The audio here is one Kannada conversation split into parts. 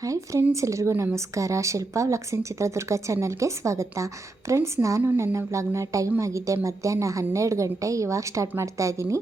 ಹಾಯ್ ಫ್ರೆಂಡ್ಸ್, ಎಲ್ರಿಗೂ ನಮಸ್ಕಾರ. ಶಿಲ್ಪಾ ವ್ಲಾಗ್ಸ್ ಇನ್ ಚಿತ್ರದುರ್ಗ ಚಾನಲ್ಗೆ ಸ್ವಾಗತ. ಫ್ರೆಂಡ್ಸ್, ನಾನು ನನ್ನ ವ್ಲಾಗ್ನ ಟೈಮ್ ಆಗಿದ್ದೆ ಮಧ್ಯಾಹ್ನ ಹನ್ನೆರಡು ಗಂಟೆ ಇವಾಗ ಸ್ಟಾರ್ಟ್ ಮಾಡ್ತಾ ಇದ್ದೀನಿ.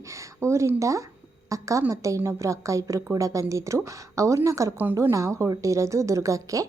ಊರಿಂದ ಅಕ್ಕ ಮತ್ತು ಇನ್ನೊಬ್ಬರು ಅಕ್ಕ ಇಬ್ಬರು ಕೂಡ ಬಂದಿದ್ದರು ಅವ್ರನ್ನ ಕರ್ಕೊಂಡು ನಾವು ಹೊರಟಿರೋದು ದುರ್ಗಕ್ಕೆ.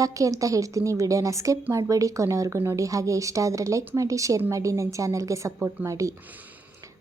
ಯಾಕೆ ಅಂತ ಹೇಳ್ತೀನಿ, ವಿಡಿಯೋನ ಸ್ಕಿಪ್ ಮಾಡಬೇಡಿ. ಕೊನೆವರೆಗೂ ನೋಡಿ. ಹಾಗೆ ಇಷ್ಟ ಆದರೆ ಲೈಕ್ ಮಾಡಿ, ಶೇರ್ ಮಾಡಿ, ನನ್ನ ಚಾನಲ್ಗೆ ಸಪೋರ್ಟ್ ಮಾಡಿ.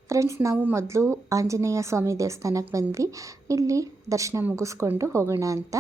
ಫ್ರೆಂಡ್ಸ್ ನಾವು ಮೊದಲು ಆಂಜನೇಯ ಸ್ವಾಮಿ ದೇವಸ್ಥಾನಕ್ಕೆ ಬಂದ್ವಿ. ಇಲ್ಲಿ ದರ್ಶನ ಮುಗಿಸ್ಕೊಂಡು ಹೋಗೋಣ ಅಂತ.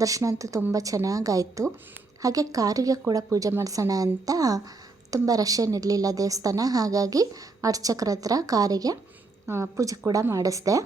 ದರ್ಶನ ಅಂತೂ ತುಂಬ ಚೆನ್ನಾಗಾಯಿತು. ಹಾಗೆ ಕಾರಿಗೆ ಕೂಡ ಪೂಜೆ ಮಾಡಿಸೋಣ ಅಂತ ತುಂಬ ರಶ್ ಏನಿರಲಿಲ್ಲ ದೇವಸ್ಥಾನ. ಹಾಗಾಗಿ ಅರ್ಚಕರ ಹತ್ರ ಕಾರಿಗೆ ಪೂಜೆ ಕೂಡ ಮಾಡಿಸ್ದೆ.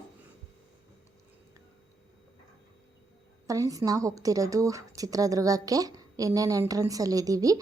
ಫ್ರೆಂಡ್ಸ್ ನಾವು ಹೋಗ್ತಿರೋದು ಚಿತ್ರದುರ್ಗಕ್ಕೆ. ಇನ್ನೇನು ಎಂಟ್ರೆನ್ಸಲ್ಲಿ ಇದ್ದೀವಿ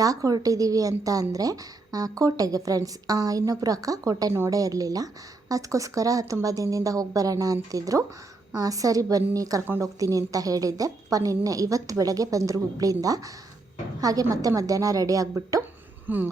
ಯಾಕೆ ಹೊರಟಿದ್ದೀವಿ ಅಂತ ಅಂದರೆ ಕೋಟೆಗೆ ಫ್ರೆಂಡ್ಸ್ ಇನ್ನೊಬ್ಬರು ಅಕ್ಕ ಕೋಟೆ ನೋಡೇ ಇರಲಿಲ್ಲ. ಅದಕ್ಕೋಸ್ಕರ ತುಂಬ ದಿನದಿಂದ ಹೋಗಿ ಬರೋಣ ಅಂತಿದ್ರು. ಸರಿ ಬನ್ನಿ, ಕರ್ಕೊಂಡು ಹೋಗ್ತೀನಿ ಅಂತ ಹೇಳಿದ್ದೆ. ಪ, ನಿನ್ನೆ, ಇವತ್ತು ಬೆಳಗ್ಗೆ ಬಂದರು ಹುಬ್ಳಿಯಿಂದ. ಹಾಗೆ ಮತ್ತೆ ಮಧ್ಯಾಹ್ನ ರೆಡಿ ಆಗಿಬಿಟ್ಟು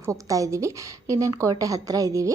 ಹೋಗ್ತಾ ಇದ್ದೀವಿ ಇನ್ನೇನು ಕೋಟೆ ಹತ್ತಿರ ಇದ್ದೀವಿ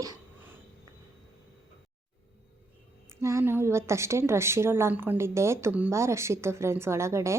ನಾನು ಇವತ್ತು ಅಷ್ಟೇನು ರಶ್ ಇರೋಲ್ಲ ಅಂದ್ಕೊಂಡಿದ್ದೆ ತುಂಬ ರಶ್ ಇತ್ತು ಫ್ರೆಂಡ್ಸ್ ಒಳಗಡೆ.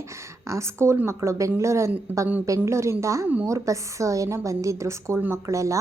ಸ್ಕೂಲ್ ಮಕ್ಕಳು ಬೆಂಗಳೂರ ಬಂಗ್, ಬೆಂಗಳೂರಿಂದ ಮೂರು ಬಸ್ ಏನೋ ಬಂದಿದ್ದರು ಸ್ಕೂಲ್ ಮಕ್ಕಳೆಲ್ಲ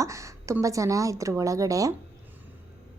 ತುಂಬ ಜನ ಇದ್ದರು ಒಳಗಡೆ.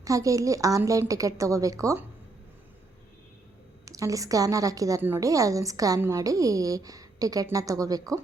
ಹಾಗೆ ಇಲ್ಲಿ ಆನ್ಲೈನ್ ಟಿಕೆಟ್ ತೊಗೋಬೇಕು. ಅಲ್ಲಿ ಸ್ಕ್ಯಾನರ್ ಹಾಕಿದ್ದಾರೆ ನೋಡಿ ಅದನ್ನು ಸ್ಕ್ಯಾನ್ ಮಾಡಿ ಟಿಕೆಟ್ನ ತೊಗೋಬೇಕು.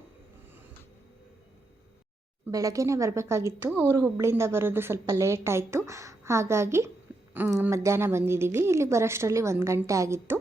ಬೆಳಗ್ಗೆನೇ ಬರಬೇಕಾಗಿತ್ತು. ಅವರು ಹುಬ್ಳಿಯಿಂದ ಬರೋದು ಸ್ವಲ್ಪ ಲೇಟ್ ಆಯಿತು. ಹಾಗಾಗಿ ಮಧ್ಯಾಹ್ನ ಬಂದಿದ್ದೀವಿ ಇಲ್ಲಿ ಬರೋಷ್ಟರಲ್ಲಿ ಒಂದು ಗಂಟೆ ಆಗಿತ್ತು.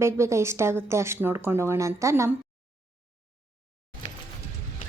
ಬೇಗ ಬೇಗ ಎಷ್ಟಾಗುತ್ತೆ ಅಷ್ಟು ನೋಡ್ಕೊಂಡು ಹೋಗೋಣ ಅಂತ ನಮ್ಮ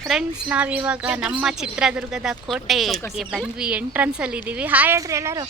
ಫ್ರೆಂಡ್ಸ್ ನಾವಿವಾಗ ನಮ್ಮ ಚಿತ್ರದುರ್ಗದ ಕೋಟೆಗೆ ಬಂದ್ವಿ. ಎಂಟ್ರೆನ್ಸಲ್ಲಿ ಇದ್ದೀವಿ ಹಾಯ್ ಹೇಳ್ರಿ ಎಲ್ಲರೂ.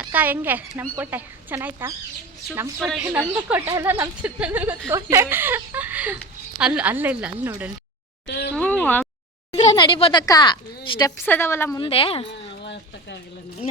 ಅಕ್ಕ ಹೆಂಗೆ? ನಮ್ಮ ಕೋಟೆ ಚೆನ್ನಾಯ್ತಾ? ನಮ್ಮ ಕೋಟೆ ನಮ್ಮ ಕೋಟೆ ಅಲ್ಲ ನಮ್ಮ ಚಿತ್ರದುರ್ಗದ ಕೋಟೆ. ಅಲ್ಲಿ ಇಲ್ಲ ಅಲ್ಲಿ ನೋಡಲ್ಲಿ ಹ್ಞೂ ಇದ್ರೆ ನಡಿಬೋದಕ್ಕ? ಸ್ಟೆಪ್ಸ್ ಅದಾವಲ್ಲ ಮುಂದೆ?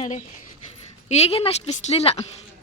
ನಡಿ. ಈಗೇನು ಅಷ್ಟು ಬಿಸಿಲಿಲ್ಲ.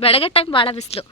ಬೆಳಗ್ಗೆ ಟೈಮ್ ಭಾಳ ಬಿಸಿಲು.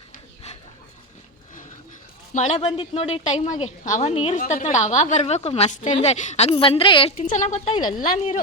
ಮಳೆ ಬಂದಿತ್ತು ನೋಡಿ ಟೈಮಾಗೆ ಅವ ನೀರು ಇರ್ತದೆ ನೋಡಿ ಅವ ಬರಬೇಕು ಮಸ್ತ್ ಎಂಜಾಯ್ ಹಂಗೆ ಬಂದರೆ ತಿನ್ ಚೆನ್ನಾಗಿ ಗೊತ್ತಾಗಿಲ್ಲ ಎಲ್ಲ ನೀರು.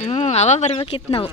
ಹ್ಞೂ ಅವ ಬರ್ಬೇಕಿತ್ತು ನಾವು.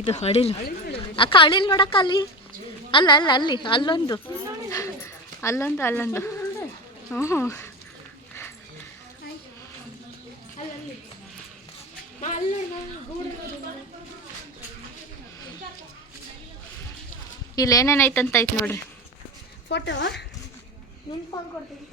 ಇದು ಅಳಿಲು. ಅಕ್ಕ ಅಳಿಲ್ ನೋಡಕ್ಕ ಅಲ್ಲಿ. ಅಲ್ಲ ಅಲ್ಲ ಅಲ್ಲಿ ಅಲ್ಲೊಂದು. ಅಲ್ಲೊಂದು ಅಲ್ಲೊಂದು. ಹ್ಞೂ ಇಲ್ಲಿ ಏನೇನೈತಂತ ಐತೆ ನೋಡ್ರಿ. ಫೋಟೋ ನಿನ್ ಫೋನ್ ಕೊಡ್ತೀನಿ.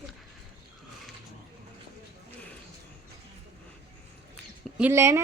ಇಲ್ಲೇನೇ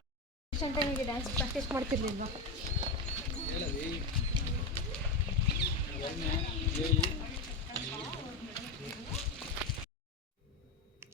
ಟೈಮಿಗೆ ಡ್ಯಾನ್ಸ್ ಪ್ರಾಕ್ಟೀಸ್ ಮಾಡ್ತಿರ್ಲಿಲ್ವಾ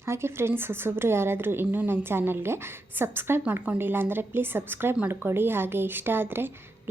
ಹಾಗೆ ಫ್ರೆಂಡ್ಸ್ ಹೊಸೊಬ್ಬರು ಯಾರಾದರೂ ಇನ್ನೂ ನನ್ನ ಚಾನಲ್ಗೆ ಸಬ್ಸ್ಕ್ರೈಬ್ ಮಾಡ್ಕೊಂಡಿಲ್ಲ ಅಂದರೆ ಪ್ಲೀಸ್ ಸಬ್ಸ್ಕ್ರೈಬ್ ಮಾಡ್ಕೊಳ್ಳಿ. ಹಾಗೆ ಇಷ್ಟ ಆದರೆ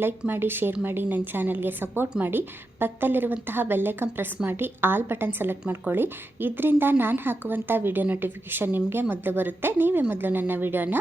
ಲೈಕ್ ಮಾಡಿ ಶೇರ್ ಮಾಡಿ ನನ್ನ ಚಾನಲ್ಗೆ ಸಪೋರ್ಟ್ ಮಾಡಿ. ಪಕ್ಕದಲ್ಲಿರುವಂತಹ ಬೆಲ್ಲೈಕನ್ ಪ್ರೆಸ್ ಮಾಡಿ ಆಲ್ ಬಟನ್ ಸೆಲೆಕ್ಟ್ ಮಾಡ್ಕೊಳ್ಳಿ. ಇದರಿಂದ ನಾನು ಹಾಕುವಂಥ ವಿಡಿಯೋ ನೋಟಿಫಿಕೇಷನ್ ನಿಮಗೆ ಮೊದಲು ಬರುತ್ತೆ. ನೀವೇ ಮೊದಲು ನನ್ನ ವಿಡಿಯೋನ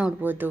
ನೋಡ್ಬೋದು.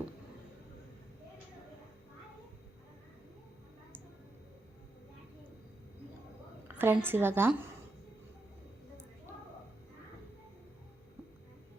ಫ್ರೆಂಡ್ಸ್ ಇವಾಗ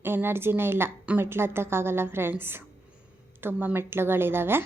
ಎನರ್ಜಿನೇ ಇಲ್ಲ. ಮೆಟ್ಲು ಹತ್ತೋಕ್ಕಾಗಲ್ಲ ಫ್ರೆಂಡ್ಸ್ ತುಂಬ ಮೆಟ್ಲುಗಳಿದ್ದಾವೆ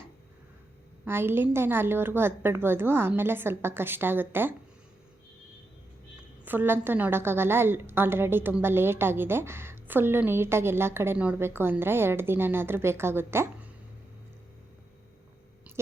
ಇಲ್ಲಿಂದ ಏನೋ ಅಲ್ಲಿವರೆಗೂ ಹತ್ಬಿಡ್ಬೋದು. ಆಮೇಲೆ ಸ್ವಲ್ಪ ಕಷ್ಟ ಆಗುತ್ತೆ. ಫುಲ್ಲಂತೂ ನೋಡೋಕ್ಕಾಗಲ್ಲ. ಅಲ್ಲಿ ಆಲ್ರೆಡಿ ತುಂಬ ಲೇಟ್ ಆಗಿದೆ. ಫುಲ್ಲು ನೀಟಾಗಿ ಎಲ್ಲ ಕಡೆ ನೋಡಬೇಕು ಅಂದರೆ ಎರಡು ದಿನನಾದರೂ ಬೇಕಾಗುತ್ತೆ.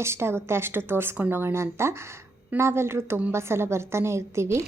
ಎಷ್ಟಾಗುತ್ತೆ ಅಷ್ಟು ತೋರಿಸ್ಕೊಂಡು ಹೋಗೋಣ ಅಂತ. ನಾವೆಲ್ಲರೂ ತುಂಬ ಸಲ ಬರ್ತಾನೆ ಇರ್ತೀವಿ.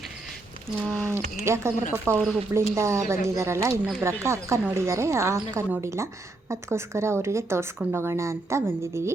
ಯಾಕಂದರೆ ಪಾಪ ಅವರು ಹುಬ್ಳಿಯಿಂದ ಬಂದಿದ್ದಾರಲ್ಲ ಇನ್ನೊಬ್ರು ಅಕ್ಕ ಅಕ್ಕ ನೋಡಿದ್ದಾರೆ ಆ ಅಕ್ಕ ನೋಡಿಲ್ಲ. ಅದಕ್ಕೋಸ್ಕರ ಅವರಿಗೆ ತೋರಿಸ್ಕೊಂಡು ಹೋಗೋಣ ಅಂತ ಬಂದಿದ್ದೀವಿ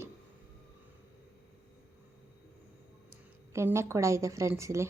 ಎಣ್ಣೆ ಕೂಡ ಇದೆ ಫ್ರೆಂಡ್ಸ್ ಇಲ್ಲಿ.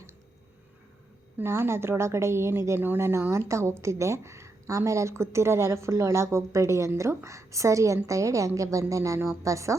ನಾನು ಅದರೊಳಗಡೆ ಏನಿದೆ ನೋಡೋಣ ಅಂತ ಹೋಗ್ತಿದ್ದೆ. ಆಮೇಲೆ ಅಲ್ಲಿ ಕೂತಿರೋರು ಯಾರೋ ಫುಲ್ ಒಳಗೆ ಹೋಗಬೇಡಿ ಅಂದರು. ಸರಿ ಅಂತ ಹೇಳಿ ಹಂಗೆ ಬಂದೆ ನಾನು ವಾಪಸ್ಸು.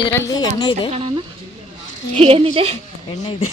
ಇದರಲ್ಲಿ ಎಣ್ಣೆ ಇದೆ. ಏನಿದೆ? ಎಣ್ಣೆ ಇದೆ.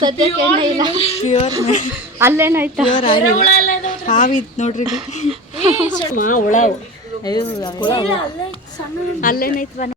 ಸದ್ಯಕ್ಕೆ ಎಣ್ಣೆ ಇಲ್ಲ. ಪ್ಯೂರ್ ಅಲ್ಲೇನಾಯ್ತು? ಪ್ಯೂರ್ ಹಾವಿದ್ ನೋಡ್ರಿ. ಅಲ್ಲೇನಾಯ್ತು ಅಲ್ಲೇನೈತೆ ಬನ್ನಿ?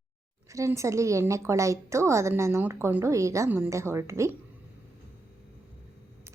ಫ್ರೆಂಡ್ಸ್ ಅಲ್ಲಿ ಎಣ್ಣೆ ಕೊಳ ಇತ್ತು. ಅದನ್ನು ನೋಡಿಕೊಂಡು ಈಗ ಮುಂದೆ ಹೊರಟ್ವಿ.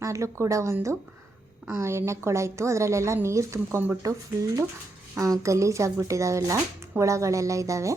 ಅಲ್ಲೂ ಕೂಡ ಒಂದು ಎಣ್ಣೆ ಕೊಳ ಇತ್ತು. ಅದರಲ್ಲೆಲ್ಲ ನೀರು ತುಂಬ್ಕೊಂಡ್ಬಿಟ್ಟು ಫುಲ್ಲು ಗಲೀಜಾಗ್ಬಿಟ್ಟಿದ್ದಾವೆಲ್ಲ ಹುಳಗಳೆಲ್ಲ ಇದ್ದಾವೆ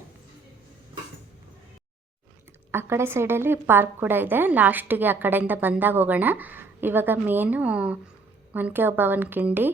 ಆ ಕಡೆ ಸೈಡಲ್ಲಿ ಪಾರ್ಕ್ ಕೂಡ ಇದೆ. ಲಾಸ್ಟಿಗೆ ಆ ಕಡೆಯಿಂದ ಬಂದಾಗ ಹೋಗೋಣ. ಇವಾಗ ಮೇನು ಒನಕೆ ಒಬ್ಬವನ ಕಿಂಡಿ,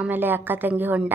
ಆಮೇಲೆ ಅಕ್ಕ ತಂಗಿ ಹೊಂಡ,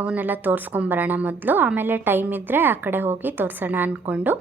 ಅವನ್ನೆಲ್ಲ ತೋರಿಸ್ಕೊಂಬರೋಣ ಮೊದಲು. ಆಮೇಲೆ ಟೈಮ್ ಇದ್ದರೆ ಆ ಕಡೆ ಹೋಗಿ ತೋರಿಸೋಣ ಅಂದ್ಕೊಂಡು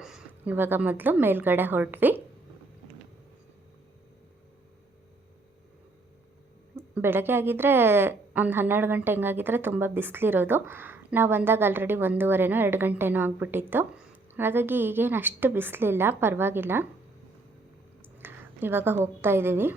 ಇವಾಗ ಮೊದಲು ಮೇಲ್ಗಡೆ ಹೊರಟ್ವಿ. ಬೆಳಗ್ಗೆ ಆಗಿದ್ದರೆ ಒಂದು ಹನ್ನೆರಡು ಗಂಟೆ ಹಿಂಗಾಗಿದ್ದರೆ ತುಂಬ ಬಿಸಿಲಿರೋದು. ನಾವು ಬಂದಾಗ ಆಲ್ರೆಡಿ ಒಂದೂವರೆನೋ ಎರಡು ಗಂಟೆನೋ ಆಗಿಬಿಟ್ಟಿತ್ತು. ಹಾಗಾಗಿ ಈಗೇನು ಅಷ್ಟು ಬಿಸಿಲಿಲ್ಲ, ಪರವಾಗಿಲ್ಲ. ಇವಾಗ ಹೋಗ್ತಾ ಇದ್ದೀವಿ.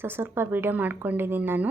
ಸೊ, ಸ್ವಲ್ಪ ವಿಡಿಯೋ ಮಾಡ್ಕೊಂಡಿದ್ದೀನಿ ನಾನು.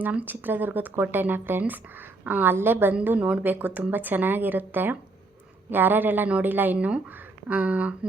ನಮ್ಮ ಚಿತ್ರದುರ್ಗದ ಕೋಟೆನ ಫ್ರೆಂಡ್ಸ್ ಅಲ್ಲೇ ಬಂದು ನೋಡಬೇಕು, ತುಂಬ ಚೆನ್ನಾಗಿರುತ್ತೆ. ಯಾರ್ಯಾರೆಲ್ಲ ನೋಡಿಲ್ಲ ಇನ್ನೂ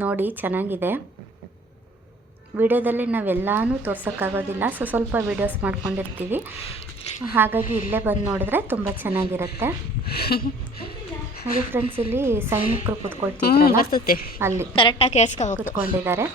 ನೋಡಿ ಚೆನ್ನಾಗಿದೆ. ವಿಡಿಯೋದಲ್ಲಿ ನಾವೆಲ್ಲನೂ ತೋರ್ಸೋಕ್ಕಾಗೋದಿಲ್ಲ. ಸೊ ಸ್ವಲ್ಪ ವೀಡಿಯೋಸ್ ಮಾಡ್ಕೊಂಡಿರ್ತೀವಿ. ಹಾಗಾಗಿ ಇಲ್ಲೇ ಬಂದು ನೋಡಿದ್ರೆ ತುಂಬ ಚೆನ್ನಾಗಿರುತ್ತೆ. ಹಾಗೆ ಫ್ರೆಂಡ್ಸ್ ಇಲ್ಲಿ ಸೈನಿಕರು ಕೂತ್ಕೊಳ್ತೀವಿ ಅಲ್ಲಿ ಕರೆಕ್ಟಾಗಿ ಕೂತ್ಕೊಂಡಿದ್ದಾರೆ.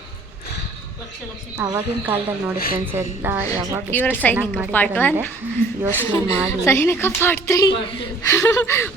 ಅವಾಗಿನ ಕಾಲದಲ್ಲಿ ನೋಡಿ ಫ್ರೆಂಡ್ಸ್ ಎಲ್ಲ ಯಾವಾಗ ಇವರ ಸೈನಿಕ ಪಾರ್ಟ್ ಒನ್ ಯೋಚನೆ ಮಾಡಿ ಸೈನಿಕ ಪಾರ್ಟ್ ತ್ರೀ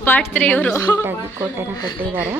ಪಾರ್ಟ್ ತ್ರೀ ಇವರು. ಕೋಟೆನ ಕಟ್ಟಿದ್ದಾರೆ.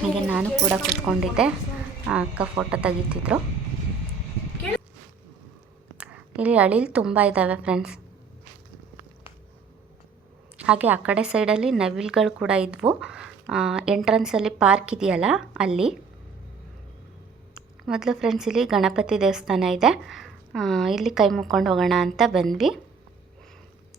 ಹೀಗೆ ನಾನು ಕೂಡ ಕೂತ್ಕೊಂಡಿದ್ದೆ. ಅಕ್ಕ ಫೋಟೋ ತೆಗಿತಿದ್ರು. ಇಲ್ಲಿ ಅಳಿಲ್ ತುಂಬ ಇದ್ದಾವೆ ಫ್ರೆಂಡ್ಸ್ ಹಾಗೆ ಆ ಕಡೆ ಸೈಡಲ್ಲಿ ನವಿಲ್ಗಳು ಕೂಡ ಇದ್ವು. ಎಂಟ್ರೆನ್ಸಲ್ಲಿ ಪಾರ್ಕ್ ಇದೆಯಲ್ಲ, ಅಲ್ಲಿ. ಮೊದಲು ಫ್ರೆಂಡ್ಸ್ ಇಲ್ಲಿ ಗಣಪತಿ ದೇವಸ್ಥಾನ ಇದೆ. ಇಲ್ಲಿ ಕೈ ಮುಕ್ಕೊಂಡು ಹೋಗೋಣ ಅಂತ ಬಂದ್ವಿ.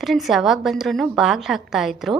ಫ್ರೆಂಡ್ಸ್ ಯಾವಾಗ ಬಂದ್ರೂ ಬಾಗಿಲು ಹಾಕ್ತಾಯಿದ್ರು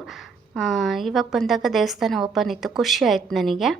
ಇವಾಗ ಬಂದಾಗ ದೇವಸ್ಥಾನ ಓಪನ್ ಇತ್ತು. ಖುಷಿ ಆಯ್ತು ನನಗೆ.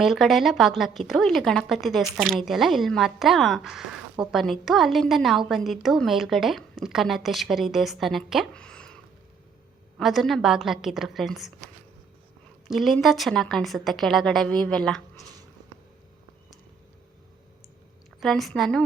ಮೇಲ್ಗಡೆ ಎಲ್ಲ ಬಾಗಿಲು ಹಾಕಿದ್ರು ಇಲ್ಲಿ ಗಣಪತಿ ದೇವಸ್ಥಾನ ಇದೆಯಲ್ಲ, ಇಲ್ಲಿ ಮಾತ್ರ ಓಪನ್ ಇತ್ತು. ಅಲ್ಲಿಂದ ನಾವು ಬಂದಿದ್ದು ಮೇಲ್ಗಡೆ ಕನ್ನತೇಶ್ವರಿ ದೇವಸ್ಥಾನಕ್ಕೆ. ಅದನ್ನು ಬಾಗಿಲು ಹಾಕಿದ್ರು ಫ್ರೆಂಡ್ಸ್ ಇಲ್ಲಿಂದ ಚೆನ್ನಾಗಿ ಕಾಣಿಸುತ್ತೆ, ಕೆಳಗಡೆ ವ್ಯೂ ಎಲ್ಲ. ಫ್ರೆಂಡ್ಸ್ ನಾನು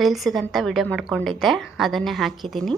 ರೀಲ್ಸಿಗಂತ ವಿಡಿಯೋ ಮಾಡ್ಕೊಂಡಿದ್ದೆ. ಅದನ್ನೇ ಹಾಕಿದ್ದೀನಿ.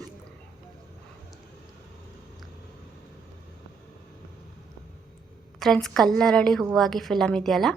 ಫ್ರೆಂಡ್ಸ್ ಕಲ್ಲರಳಿ ಹೂವಾಗಿ ಫಿಲಮ್ ಇದೆಯಲ್ಲ?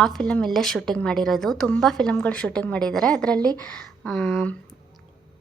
ಆ ಫಿಲಮ್ ಇಲ್ಲೇ ಶೂಟಿಂಗ್ ಮಾಡಿರೋದು. ತುಂಬ ಫಿಲಮ್ಗಳು ಶೂಟಿಂಗ್ ಮಾಡಿದ್ದಾರೆ. ಅದರಲ್ಲಿ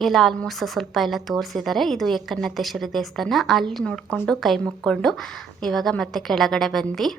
ಎಲ್ಲ ಆಲ್ಮೋಸ್ಟ್ ಸ್ವಲ್ಪ ಎಲ್ಲ ತೋರಿಸಿದ್ದಾರೆ. ಇದು ಏಕನಾಥೇಶ್ವರಿ ದೇವಸ್ಥಾನ. ಅಲ್ಲಿ ನೋಡಿಕೊಂಡು, ಕೈ ಮುಕ್ಕೊಂಡು, ಇವಾಗ ಮತ್ತೆ ಕೆಳಗಡೆ ಬಂದ್ವಿ.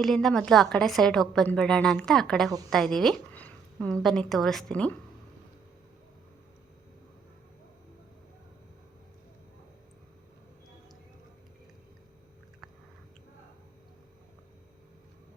ಇಲ್ಲಿಂದ ಮೊದಲು ಆ ಕಡೆ ಸೈಡ್ ಹೋಗಿ ಬಂದುಬಿಡೋಣ ಅಂತ ಆ ಕಡೆ ಹೋಗ್ತಾ ಇದ್ದೀವಿ ಬನ್ನಿ, ತೋರಿಸ್ತೀನಿ.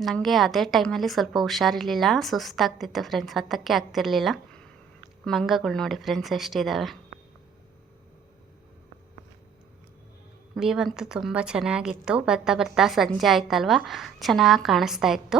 ನನಗೆ ಅದೇ ಟೈಮಲ್ಲಿ ಸ್ವಲ್ಪ ಹುಷಾರಿರಲಿಲ್ಲ, ಸುಸ್ತಾಗ್ತಿತ್ತು ಫ್ರೆಂಡ್ಸ್ ಹತ್ತಕ್ಕೆ ಆಗ್ತಿರಲಿಲ್ಲ. ಮಂಗಗಳು ನೋಡಿ ಫ್ರೆಂಡ್ಸ್ ಎಷ್ಟಿದ್ದಾವೆ ವ್ಯೂ ಅಂತೂ ತುಂಬ ಚೆನ್ನಾಗಿತ್ತು, ಬರ್ತಾ ಬರ್ತಾ ಸಂಜೆ ಆಯ್ತಲ್ವ? ಚೆನ್ನಾಗಿ ಕಾಣಿಸ್ತಾ ಇತ್ತು.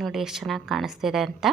ನೋಡಿ ಎಷ್ಟು ಚೆನ್ನಾಗಿ ಕಾಣಿಸ್ತಿದೆ ಅಂತ.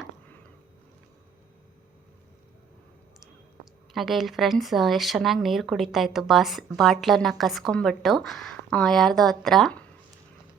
ಹಾಗೆ ಇಲ್ಲಿ ಫ್ರೆಂಡ್ಸ್ ಎಷ್ಟು ಚೆನ್ನಾಗಿ ನೀರು ಕುಡಿತಾ ಇತ್ತು. ಬಾಸ್ ಬಾಟ್ಲನ್ನು ಕಸ್ಕೊಂಬಿಟ್ಟು ಯಾರ್ದೋ ಹತ್ರ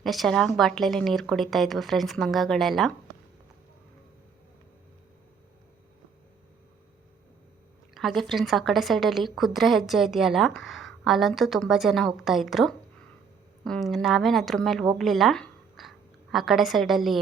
ಎಷ್ಟು ಚೆನ್ನಾಗಿ ಬಾಟ್ಲಲ್ಲಿ ನೀರು ಕುಡಿತಾ ಇದ್ವು ಫ್ರೆಂಡ್ಸ್ ಮಂಗಗಳೆಲ್ಲ. ಹಾಗೆ ಫ್ರೆಂಡ್ಸ್ ಆ ಕಡೆ ಸೈಡಲ್ಲಿ ಕುದುರೆ ಹೆಜ್ಜೆ ಇದೆಯಲ್ಲ ಅಲ್ಲಂತೂ ತುಂಬ ಜನ ಹೋಗ್ತಾ ಇದ್ರು. ಹ್ಮ್, ನಾವೇನು ಅದ್ರ ಮೇಲೆ ಹೋಗಲಿಲ್ಲ. ಆ ಕಡೆ ಸೈಡಲ್ಲಿ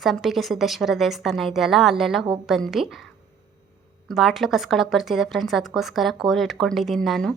ಸಂಪಿಗೆ ಸಿದ್ದೇಶ್ವರ ದೇವಸ್ಥಾನ ಇದೆಯಲ್ಲ ಅಲ್ಲೆಲ್ಲ ಹೋಗಿ ಬಂದ್ವಿ. ಬಾಟ್ಲು ಕಸ್ಕೊಳಕ್ಕೆ ಬರ್ತಿದೆ ಫ್ರೆಂಡ್ಸ್ ಅದಕ್ಕೋಸ್ಕರ ಕೋಲ್ ಇಟ್ಕೊಂಡಿದ್ದೀನಿ ನಾನು.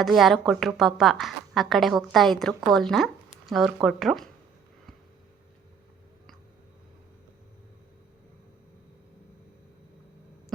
ಅದು ಯಾರೋ ಕೊಟ್ಟರು ಪಾಪ. ಆ ಕಡೆ ಹೋಗ್ತಾ ಇದ್ರು, ಕೋಲ್ನ ಅವ್ರು ಕೊಟ್ಟರು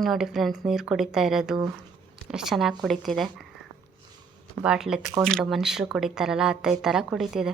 ನೋಡಿ ಫ್ರೆಂಡ್ಸ್ ನೀರು ಕುಡಿತಾ ಇರೋದು, ಎಷ್ಟು ಚೆನ್ನಾಗಿ ಕುಡಿತಿದೆ. ಬಾಟ್ಲ್ ಎತ್ಕೊಂಡು ಮನುಷ್ಯರು ಕುಡಿತಾರಲ್ಲ ಅತ್ತ ಈ ಥರ ಕುಡಿತಿದೆ.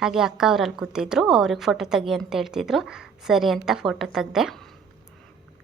ಹಾಗೆ ಅಕ್ಕ ಅವರಲ್ಲಿ ಕೂತಿದ್ರು, ಅವ್ರಿಗೆ ಫೋಟೋ ತೆಗಿ ಅಂತ ಹೇಳ್ತಿದ್ರು. ಸರಿ ಅಂತ ಫೋಟೋ ತೆಗ್ದೆ.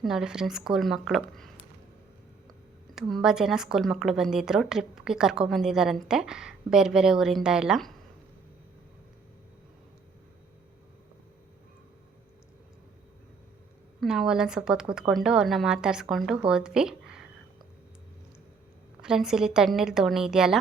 ನೋಡಿ ಫ್ರೆಂಡ್ಸ್ ಸ್ಕೂಲ್ ಮಕ್ಕಳು ತುಂಬ ಜನ ಸ್ಕೂಲ್ ಮಕ್ಕಳು ಬಂದಿದ್ದರು ಟ್ರಿಪ್ಗೆ ಕರ್ಕೊಂಬಂದಿದ್ದಾರಂತೆ ಬೇರೆ ಬೇರೆ ಊರಿಂದ ಎಲ್ಲ. ನಾವು ಅಲ್ಲೊಂದು ಸ್ವಲ್ಪ ಹೊತ್ತು ಕೂತ್ಕೊಂಡು ಅವ್ರನ್ನ ಮಾತಾಡಿಸ್ಕೊಂಡು ಹೋದ್ವಿ. ಫ್ರೆಂಡ್ಸ್ ಇಲ್ಲಿ ತಣ್ಣೀರು ದೋಣಿ ಇದೆಯಲ್ಲ?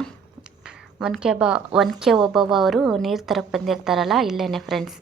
ಒನಕೆ ಬಾ ಒನಕೆ ಒಬ್ಬವ್ವ ಅವರು ನೀರು ತರಕ್ಕೆ ಬಂದಿರ್ತಾರಲ್ಲ ಇಲ್ಲೇ ಫ್ರೆಂಡ್ಸ್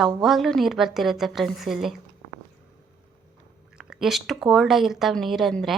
ಯಾವಾಗಲೂ ನೀರು ಬರ್ತಿರುತ್ತೆ ಫ್ರೆಂಡ್ಸ್ ಇಲ್ಲಿ. ಎಷ್ಟು ಕೋಲ್ಡಾಗಿರ್ತವೆ ನೀರಂದರೆ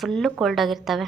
ಫುಲ್ಲು ಕೋಲ್ಡಾಗಿರ್ತವೆ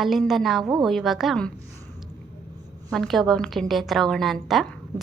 ಅಲ್ಲಿಂದ ನಾವು ಇವಾಗ ಒನಕೆ ಒಬ್ಬವನ ಕಿಂಡಿ ಹತ್ರ ಹೋಗೋಣ ಅಂತ.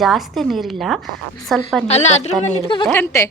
ಜಾಸ್ತಿ ನೀರಿಲ್ಲ ಸ್ವಲ್ಪ ನೀರು ಬರ್ತಾನೆ ಇರುತ್ತೆ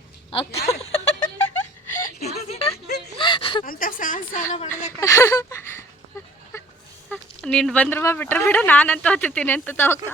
ನೀನು ಬಂದ್ರ ಬಾ ಬಿಟ್ರೆ ಬಿಡು ನಾನಂತ ಹೋಗ್ತಿರ್ತೀನಿ ಅಂತ ತವಕ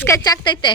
ಸ್ಕೆಚ್ ಆಗ್ತೈತೆ.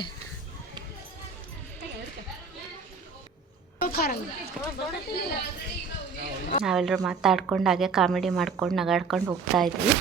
ನಾವೆಲ್ಲರೂ ಮಾತಾಡ್ಕೊಂಡು ಹಾಗೆ ಕಾಮಿಡಿ ಮಾಡ್ಕೊಂಡು ನಗಾಡ್ಕೊಂಡು ಹೋಗ್ತಾ ಇದ್ವಿ.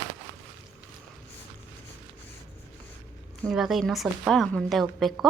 ಇವಾಗ ಇನ್ನೂ ಸ್ವಲ್ಪ ಮುಂದೆ ಹೋಗ್ಬೇಕು.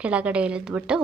ಕೆಳಗಡೆ ಇಳಿದ್ಬಿಟ್ಟು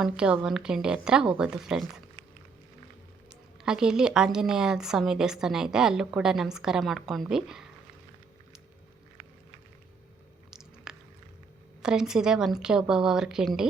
ಒನಕೆ ಒಬ್ಬನ ಕಿಂಡಿ ಹತ್ರ ಹೋಗೋದು ಫ್ರೆಂಡ್ಸ್ ಹಾಗೆ ಇಲ್ಲಿ ಆಂಜನೇಯ ಸ್ವಾಮಿ ದೇವಸ್ಥಾನ ಇದೆ, ಅಲ್ಲೂ ಕೂಡ ನಮಸ್ಕಾರ ಮಾಡ್ಕೊಂಡ್ವಿ. ಫ್ರೆಂಡ್ಸ್ ಇದೆ ಒನಕೆ ಒಬ್ಬವ ಅವ್ರ ಕಿಂಡಿ.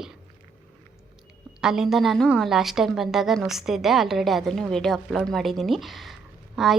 ಅಲ್ಲಿಂದ ನಾನು ಲಾಸ್ಟ್ ಟೈಮ್ ಬಂದಾಗ ನುಸ್ತಿದ್ದೆ. ಆಲ್ರೆಡಿ ಅದನ್ನು ವಿಡಿಯೋ ಅಪ್ಲೋಡ್ ಮಾಡಿದ್ದೀನಿ.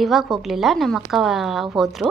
ಇವಾಗ ಹೋಗಲಿಲ್ಲ. ನಮ್ಮ ಅಕ್ಕ ಹೋದರು.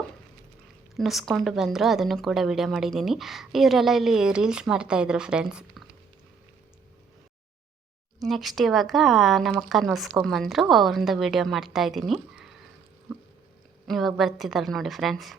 ನುಸ್ಕೊಂಡು ಬಂದರು. ಅದನ್ನು ಕೂಡ ವಿಡಿಯೋ ಮಾಡಿದ್ದೀನಿ. ಇವರೆಲ್ಲ ಇಲ್ಲಿ ರೀಲ್ಸ್ ಮಾಡ್ತಾಯಿದ್ರು ಫ್ರೆಂಡ್ಸ್. ನೆಕ್ಸ್ಟ್ ಇವಾಗ ನಮ್ಮ ಅಕ್ಕ ನುಸ್ಕೊಂಬಂದರು ಅವ್ರಿಂದ ವಿಡಿಯೋ ಮಾಡ್ತಾಯಿದ್ದೀನಿ ಇವಾಗ ಬರ್ತಿದ್ದಾರೆ ನೋಡಿ ಫ್ರೆಂಡ್ಸ್.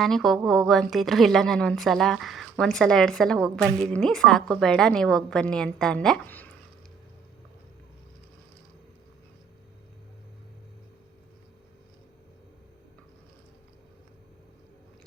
ನನಗೆ ಹೋಗು ಹೋಗು ಅಂತಿದ್ರು ಇಲ್ಲ, ನಾನು ಒಂದು ಸಲ ಒಂದು ಸಲ ಎರಡು ಸಲ ಹೋಗಿ ಬಂದಿದ್ದೀನಿ. ಸಾಕು, ಬೇಡ, ನೀವು ಹೋಗಿ ಬನ್ನಿ ಅಂತ ಅಂದೆ.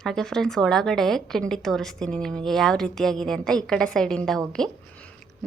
ಹಾಗೆ ಫ್ರೆಂಡ್ಸ್ ಒಳಗಡೆ ಕಿಂಡಿ ತೋರಿಸ್ತೀನಿ ನಿಮಗೆ. ಯಾವ ರೀತಿಯಾಗಿದೆ ಅಂತ ಈ ಕಡೆ ಸೈಡಿಂದ ಹೋಗಿ.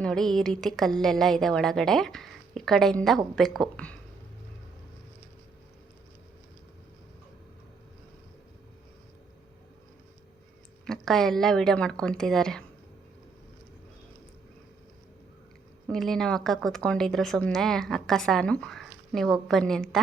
ನೋಡಿ, ಈ ರೀತಿ ಕಲ್ಲೆಲ್ಲ ಇದೆ ಒಳಗಡೆ. ಈ ಕಡೆಯಿಂದ ಹೋಗಬೇಕು. ಅಕ್ಕ ಎಲ್ಲ ವಿಡಿಯೋ ಮಾಡ್ಕೊತಿದ್ದಾರೆ. ಇಲ್ಲಿ ನಾವು ಅಕ್ಕ ಕೂತ್ಕೊಂಡಿದ್ರು ಸುಮ್ಮನೆ ಅಕ್ಕ ಸಾನು, ನೀವು ಹೋಗಿ ಬನ್ನಿ ಅಂತ.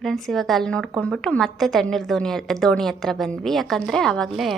ಫ್ರೆಂಡ್ಸ್ ಇವಾಗ ಅಲ್ಲಿ ನೋಡ್ಕೊಂಡ್ಬಿಟ್ಟು ಮತ್ತೆ ತಣ್ಣೀರು ದೋಣಿ ದೋಣಿ ಹತ್ರ ಬಂದ್ವಿ. ಯಾಕಂದರೆ ಆವಾಗಲೇ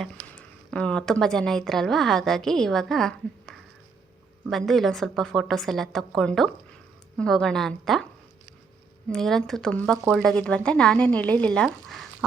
ತುಂಬ ಜನ ಇದ್ರಲ್ವ? ಹಾಗಾಗಿ ಇವಾಗ ಬಂದು ಇಲ್ಲೊಂದು ಸ್ವಲ್ಪ ಫೋಟೋಸ್ ಎಲ್ಲ ತಕ್ಕೊಂಡು ಹೋಗೋಣ ಅಂತ. ನೀರಂತೂ ತುಂಬ ಕೋಲ್ಡ್ ಆಗಿದ್ವಂತೆ ನಾನೇನು ಇಳಿಲಿಲ್ಲ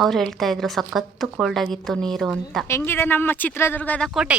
ಅವ್ರು ಹೇಳ್ತಾ ಇದ್ರು ಸಖತ್ತು ಕೋಲ್ಡ್ ಆಗಿತ್ತು ನೀರು ಅಂತ. ಹೆಂಗಿದೆ ನಮ್ಮ ಚಿತ್ರದುರ್ಗದ ಕೋಟೆ?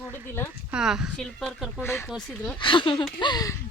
ನೋಡಿದ್ದಿಲ್ಲ. ಶಿಲ್ಪರ್ ಕರ್ಕೊಂಡೋಗಿ ತೋರಿಸಿದ್ರು.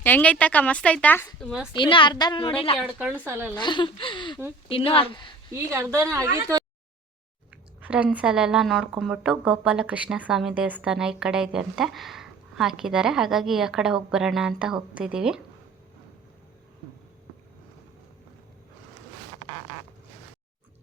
ಹೆಂಗೈತಕ್ಕ ಮಸ್ತ್ ಐತಾ? ಮಸ್ತ್ ಇನ್ನು ಅರ್ಧ ಅರ್ಧನೂ ನೋಡಿಲ್ಲ. ಎರಡು ಕಣ್ಣು ಸಾಲಲ್ಲ. ಇನ್ನು ಈಗ ಅರ್ಧನ ಆಗಿತ್ತು. ಫ್ರೆಂಡ್ಸ್ ಅಲ್ಲೆಲ್ಲ ನೋಡ್ಕೊಂಬಿಟ್ಟು ಗೋಪಾಲಕೃಷ್ಣ ಸ್ವಾಮಿ ದೇವಸ್ಥಾನ ಈ ಕಡೆ ಇದೆ ಅಂತ ಹಾಕಿದ್ದಾರೆ. ಹಾಗಾಗಿ ಆ ಕಡೆ ಹೋಗಿ ಬರೋಣ ಅಂತ ಹೋಗ್ತಿದ್ದೀವಿ.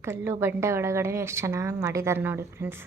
ಕಲ್ಲು ಬಂಡೆ ಒಳಗಡೆ ಎಷ್ಟು ಚೆನ್ನಾಗಿ ಮಾಡಿದ್ದಾರೆ ನೋಡಿ ಫ್ರೆಂಡ್ಸ್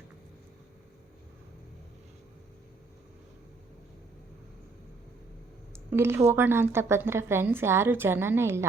ಇಲ್ಲಿ ಹೋಗೋಣ ಅಂತ ಬಂದರೆ ಫ್ರೆಂಡ್ಸ್ ಯಾರೂ ಜನನೇ ಇಲ್ಲ.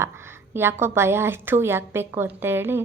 ಯಾಕೋ ಭಯ ಆಯಿತು, ಯಾಕೆ ಬೇಕು ಅಂತ ಹೇಳಿ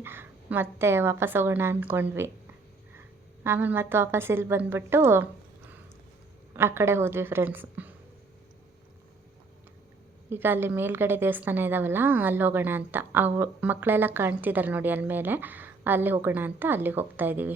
ಮತ್ತೆ ವಾಪಸ್ ಹೋಗೋಣ ಅಂದ್ಕೊಂಡ್ವಿ ಆಮೇಲೆ ಮತ್ತೆ ವಾಪಸ್ ಇಲ್ಲಿ ಬಂದ್ಬಿಟ್ಟು ಆ ಕಡೆ ಹೋದ್ವಿ ಫ್ರೆಂಡ್ಸ್ ಈಗ ಅಲ್ಲಿ ಮೇಲ್ಗಡೆ ದೇವಸ್ಥಾನ ಇದಾವಲ್ಲ, ಅಲ್ಲಿ ಹೋಗೋಣ ಅಂತ. ಅವು ಮಕ್ಕಳೆಲ್ಲ ಕಾಣ್ತಿದ್ದಾರೆ ನೋಡಿ ಅಲ್ಲಿ ಮೇಲೆ. ಅಲ್ಲಿ ಹೋಗೋಣ ಅಂತ ಅಲ್ಲಿಗೆ ಹೋಗ್ತಾ ಇದ್ದೀವಿ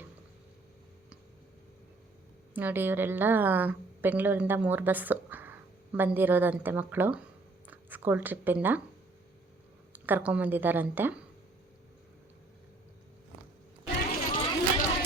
ನೋಡಿ ಇವರೆಲ್ಲ ಬೆಂಗಳೂರಿಂದ ಮೂರು ಬಸ್ಸು ಬಂದಿರೋದಂತೆ ಮಕ್ಕಳು ಸ್ಕೂಲ್ ಟ್ರಿಪ್ಪಿಂದ ಕರ್ಕೊಂಬಂದಿದ್ದಾರಂತೆ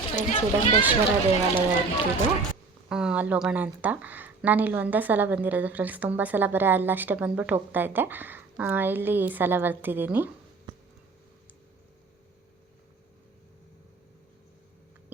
ಫ್ರೆಂಡ್ಸ್ ದೇವಾಲಯ ಅಂತಿದೆ. ಅಲ್ಲಿ ಹೋಗೋಣ ಅಂತ. ನಾನಿಲ್ಲಿ ಒಂದೇ ಸಲ ಬಂದಿರೋದು ಫ್ರೆಂಡ್ಸ್ ತುಂಬ ಸಲ ಬರೀ ಅಲ್ಲಷ್ಟೇ ಬಂದ್ಬಿಟ್ಟು ಹೋಗ್ತಾ ಇದ್ದೆ. ಇಲ್ಲಿ ಈ ಸಲ ಬರ್ತಿದ್ದೀನಿ.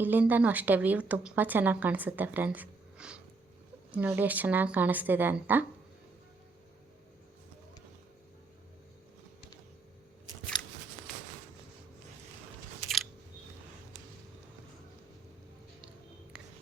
ಇಲ್ಲಿಂದನೂ ಅಷ್ಟೇ ವ್ಯೂ ತುಂಬ ಚೆನ್ನಾಗಿ ಕಾಣಿಸುತ್ತೆ ಫ್ರೆಂಡ್ಸ್ ನೋಡಿ, ಎಷ್ಟು ಚೆನ್ನಾಗಿ ಕಾಣಿಸ್ತಿದೆ ಅಂತ.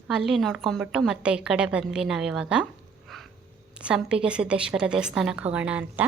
ಅಲ್ಲಿ ನೋಡ್ಕೊಂಬಿಟ್ಟು ಮತ್ತೆ ಈ ಕಡೆ ಬಂದ್ವಿ ನಾವಿವಾಗ. ಸಂಪಿಗೆ ಸಿದ್ದೇಶ್ವರ ದೇವಸ್ಥಾನಕ್ಕೆ ಹೋಗೋಣ ಅಂತ.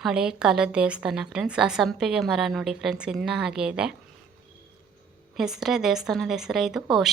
ಹಳೆ ಕಾಲದ ದೇವಸ್ಥಾನ ಫ್ರೆಂಡ್ಸ್ ಆ ಸಂಪಿಗೆ ಮರ ನೋಡಿ ಫ್ರೆಂಡ್ಸ್ ಇನ್ನೂ ಹಾಗೆ ಇದೆ. ಹೆಸರೇ ದೇವಸ್ಥಾನದ ಹೆಸರೇ ಇದು?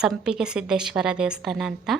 ಸಂಪಿಗೆ ಸಿದ್ದೇಶ್ವರ ದೇವಸ್ಥಾನ ಅಂತ.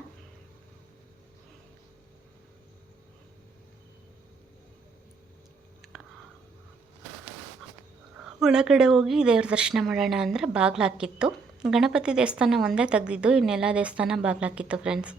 ಒಳಗಡೆ ಹೋಗಿ ದೇವ್ರ ದರ್ಶನ ಮಾಡೋಣ ಅಂದರೆ ಬಾಗಿಲು ಹಾಕಿತ್ತು ಗಣಪತಿ ದೇವಸ್ಥಾನ ಒಂದೇ ತೆಗೆದಿದ್ದು, ಇನ್ನೆಲ್ಲ ದೇವಸ್ಥಾನ ಬಾಗ್ಲಾಕಿತ್ತು ಫ್ರೆಂಡ್ಸ್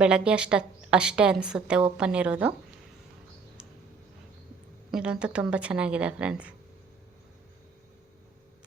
ಬೆಳಗ್ಗೆ ಅಷ್ಟ, ಅಷ್ಟೇ ಅನಿಸುತ್ತೆ ಓಪನ್ ಇರೋದು. ಇದಂತೂ ತುಂಬ ಚೆನ್ನಾಗಿದೆ ಫ್ರೆಂಡ್ಸ್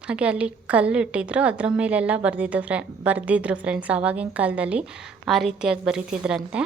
ಹಾಗೆ ಅಲ್ಲಿ ಕಲ್ಲು ಇಟ್ಟಿದ್ರು, ಅದ್ರ ಮೇಲೆಲ್ಲ ಬರೆದಿದ್ದು ಫ್ರೆ ಬರೆದಿದ್ರು ಫ್ರೆಂಡ್ಸ್ ಆವಾಗಿನ ಕಾಲದಲ್ಲಿ ಆ ರೀತಿಯಾಗಿ ಬರೀತಿದ್ರಂತೆ.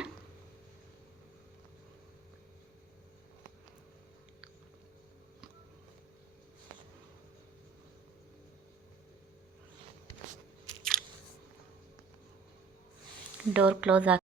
ಡೋರ್ ಕ್ಲೋಸ್ ಆಗಿ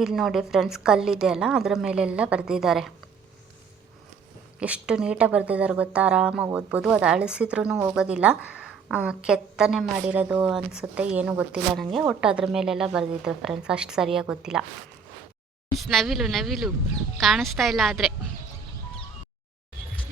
ಇಲ್ಲಿ ನೋಡಿ ಫ್ರೆಂಡ್ಸ್ ಕಲ್ಲಿದೆಯಲ್ಲ ಅದ್ರ ಮೇಲೆಲ್ಲ ಬರೆದಿದ್ದಾರೆ. ಎಷ್ಟು ನೀಟಾಗಿ ಬರೆದಿದ್ದಾರೆ ಗೊತ್ತಾ? ಆರಾಮಾಗಿ ಓದ್ಬೋದು. ಅದು ಅಳಿಸಿದ್ರೂ ಹೋಗೋದಿಲ್ಲ. ಕೆತ್ತನೆ ಮಾಡಿರೋದು ಅನಿಸುತ್ತೆ ಏನೂ ಗೊತ್ತಿಲ್ಲ ನನಗೆ ಒಟ್ಟು ಅದ್ರ ಮೇಲೆಲ್ಲ ಬರೆದಿದ್ರು ಫ್ರೆಂಡ್ಸ್ ಅಷ್ಟು ಸರಿಯಾಗಿ ಗೊತ್ತಿಲ್ಲ. ನವಿಲು ನವಿಲು ಕಾಣಿಸ್ತಾ ಇಲ್ಲ ಆದರೆ.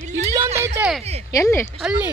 ಇಲ್ಲೊಂದೈತೆ. ಎಲ್ಲಿ? ಅಲ್ಲಿ.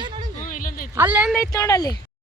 ಅಲ್ಲೊಂದೈತೆ ನೋಡಲ್ಲಿ.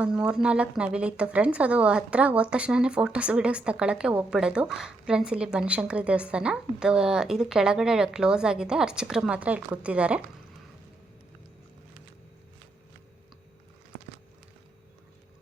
ಒಂದು ಮೂರು ನಾಲ್ಕು ನವಿಲಿತ್ತು ಫ್ರೆಂಡ್ಸ್ ಅದು ಹತ್ರ ಹೋದ ತಕ್ಷಣನೇ ಫೋಟೋಸ್ ವೀಡಿಯೋಸ್ ತಗೊಳ್ಳೋಕ್ಕೆ ಹೋಗ್ಬಿಡೋದು. ಫ್ರೆಂಡ್ಸ್ ಇಲ್ಲಿ ಬನಶಂಕರಿ ದೇವಸ್ಥಾನ. ಇದು ಕೆಳಗಡೆ ಕ್ಲೋಸ್ ಆಗಿದೆ. ಅರ್ಚಕರು ಮಾತ್ರ ಇಲ್ಲಿ ಕೂತಿದ್ದಾರೆ.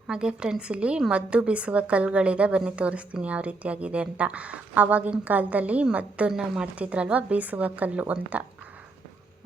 ಹಾಗೆ ಫ್ರೆಂಡ್ಸ್ ಇಲ್ಲಿ ಮದ್ದು ಬೀಸುವ ಕಲ್ಲುಗಳಿದೆ. ಬನ್ನಿ, ತೋರಿಸ್ತೀನಿ ಯಾವ ರೀತಿಯಾಗಿದೆ ಅಂತ. ಆವಾಗಿನ ಕಾಲದಲ್ಲಿ ಮದ್ದನ್ನು ಮಾಡ್ತಿದ್ರಲ್ವ? ಬೀಸುವ ಕಲ್ಲು ಅಂತ.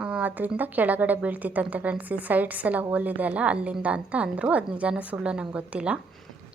ಅದರಿಂದ ಕೆಳಗಡೆ ಬೀಳ್ತಿತ್ತಂತೆ ಫ್ರೆಂಡ್ಸ್ ಈ ಸೈಡ್ಸ್ ಎಲ್ಲ ಇದೆ ಅಲ್ಲ, ಅಲ್ಲಿಂದ ಅಂತ ಅಂದರು. ಅದು ನಿಜಾನ ಸುಳ್ಳು, ನಂಗೆ ಗೊತ್ತಿಲ್ಲ.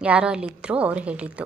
ಯಾರೋ ಅಲ್ಲಿದ್ದರು ಅವ್ರು ಹೇಳಿದ್ದು.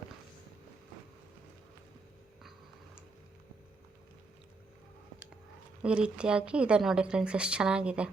ಈ ರೀತಿಯಾಗಿ ಇದೆ ನೋಡಿ ಫ್ರೆಂಡ್ಸ್ ಎಷ್ಟು ಚೆನ್ನಾಗಿದೆ.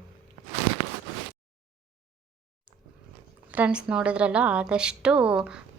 ಫ್ರೆಂಡ್ಸ್ ನೋಡಿದ್ರಲ್ಲ, ಆದಷ್ಟು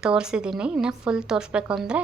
ತೋರಿಸಿದ್ದೀನಿ ಇನ್ನು ಫುಲ್ ತೋರಿಸ್ಬೇಕು ಅಂದರೆ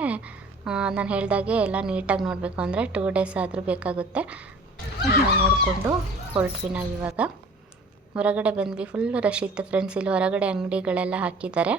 ನಾನು ಹೇಳಿದಾಗೆ ಎಲ್ಲ ನೀಟಾಗಿ ನೋಡಬೇಕು ಅಂದರೆ ಟೂ ಡೇಸ್ ಆದರೂ ಬೇಕಾಗುತ್ತೆ. ನೋಡಿಕೊಂಡು ಹೊರಟ್ವಿ ನಾವು ಇವಾಗ. ಹೊರಗಡೆ ಬಂದ್ವಿ ಫುಲ್ ರಶ್ ಇತ್ತು ಫ್ರೆಂಡ್ಸ್ ಇಲ್ಲಿ ಹೊರಗಡೆ ಅಂಗಡಿಗಳೆಲ್ಲ ಹಾಕಿದ್ದಾರೆ.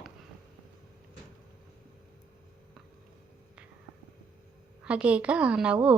ಹಾಗೆ ಈಗ ನಾವು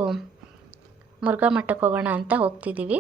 ಮುರುಘಾ ಮಠಕ್ಕೆ ಹೋಗೋಣ ಅಂತ ಹೋಗ್ತಿದ್ದೀವಿ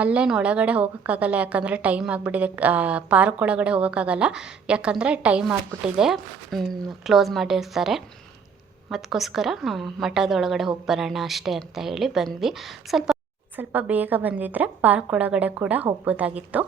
ಅಲ್ಲೇನು ಒಳಗಡೆ ಹೋಗೋಕ್ಕಾಗಲ್ಲ, ಯಾಕಂದರೆ ಟೈಮ್ ಆಗಿಬಿಟ್ಟಿದೆ. ಪಾರ್ಕ್ ಒಳಗಡೆ ಹೋಗೋಕ್ಕಾಗಲ್ಲ. ಯಾಕಂದರೆ ಟೈಮ್ ಆಗಿಬಿಟ್ಟಿದೆ. ಕ್ಲೋಸ್ ಮಾಡಿರ್ತಾರೆ. ಅದಕ್ಕೋಸ್ಕರ ಮಠದ ಒಳಗಡೆ ಹೋಗಿ ಬರೋಣ ಅಷ್ಟೇ ಅಂತ ಹೇಳಿ ಬಂದ್ವಿ. ಸ್ವಲ್ಪ ಸ್ವಲ್ಪ ಬೇಗ ಬಂದಿದ್ದರೆ ಪಾರ್ಕ್ ಒಳಗಡೆ ಕೂಡ ಹೋಗ್ಬೋದಾಗಿತ್ತು.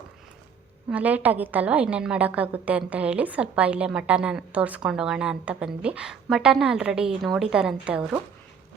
ಲೇಟ್ ಆಗಿತ್ತಲ್ವ ಇನ್ನೇನು ಮಾಡೋಕ್ಕಾಗುತ್ತೆ ಅಂತ ಹೇಳಿ ಸ್ವಲ್ಪ ಇಲ್ಲೇ ಮಠನ ತೋರಿಸ್ಕೊಂಡು ಹೋಗೋಣ ಅಂತ ಬಂದ್ವಿ. ಮಠನ ಆಲ್ರೆಡಿ ನೋಡಿದಾರಂತೆ ಅವರು.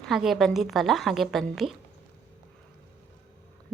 ಹಾಗೆ ಬಂದಿದ್ವಲ್ಲ, ಹಾಗೆ ಬಂದ್ವಿ.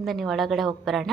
ಬನ್ನಿ, ಒಳಗಡೆ ಹೋಗಿ ಬರೋಣ.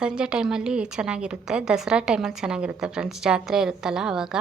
ಸಂಜೆ ಟೈಮಲ್ಲಿ ಚೆನ್ನಾಗಿರುತ್ತೆ. ದಸರಾ ಟೈಮಲ್ಲಿ ಚೆನ್ನಾಗಿರುತ್ತೆ ಫ್ರೆಂಡ್ಸ್ ಜಾತ್ರೆ ಇರುತ್ತಲ್ಲ ಆವಾಗ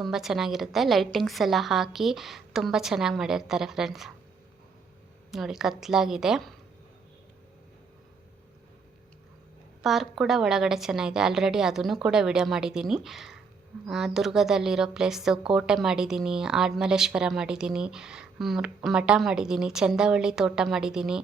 ತುಂಬ ಚೆನ್ನಾಗಿರುತ್ತೆ. ಲೈಟಿಂಗ್ಸ್ ಎಲ್ಲ ಹಾಕಿ ತುಂಬ ಚೆನ್ನಾಗಿ ಮಾಡಿರ್ತಾರೆ ಫ್ರೆಂಡ್ಸ್ ನೋಡಿ ಕತ್ತಲಾಗಿದೆ ಪಾರ್ಕ್ ಕೂಡ ಒಳಗಡೆ ಚೆನ್ನಾಗಿದೆ. ಆಲ್ರೆಡಿ ಅದನ್ನು ಕೂಡ ವಿಡಿಯೋ ಮಾಡಿದ್ದೀನಿ. ದುರ್ಗದಲ್ಲಿರೋ ಪ್ಲೇಸು ಕೋಟೆ ಮಾಡಿದ್ದೀನಿ ಆಡ್ಮಲೇಶ್ವರ ಮಾಡಿದ್ದೀನಿ ಮಠ ಮಾಡಿದ್ದೀನಿ, ಚಂದವಳ್ಳಿ ತೋಟ ಮಾಡಿದ್ದೀನಿ.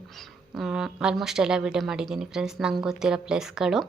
ಆಲ್ಮೋಸ್ಟ್ ಎಲ್ಲ ವಿಡಿಯೋ ಮಾಡಿದ್ದೀನಿ ಫ್ರೆಂಡ್ಸ್ ನಂಗೆ ಗೊತ್ತಿರೋ ಪ್ಲೇಸ್ಗಳು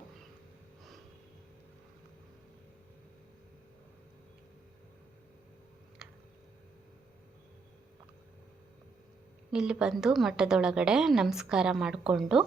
ಇಲ್ಲಿ ಬಂದು ಮಠದೊಳಗಡೆ ನಮಸ್ಕಾರ ಮಾಡಿಕೊಂಡು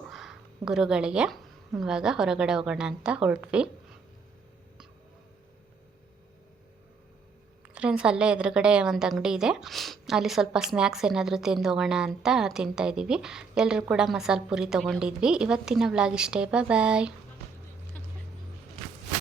ಗುರುಗಳಿಗೆ ಇವಾಗ ಹೊರಗಡೆ ಹೋಗೋಣ ಅಂತ ಹೊರಟ್ವಿ. ಫ್ರೆಂಡ್ಸ್ ಅಲ್ಲೇ ಎದುರುಗಡೆ ಒಂದು ಅಂಗಡಿ ಇದೆ. ಅಲ್ಲಿ ಸ್ವಲ್ಪ ಸ್ನ್ಯಾಕ್ಸ್ ಏನಾದರೂ ತಿಂದು ಹೋಗೋಣ ಅಂತ ತಿಂತಾಯಿದ್ದೀವಿ ಎಲ್ಲರೂ ಕೂಡ ಮಸಾಲೆ ಪೂರಿ ತೊಗೊಂಡಿದ್ವಿ. ಇವತ್ತಿನ ವ್ಲಾಗ್ ಇಷ್ಟೇ. ಬಾಯ್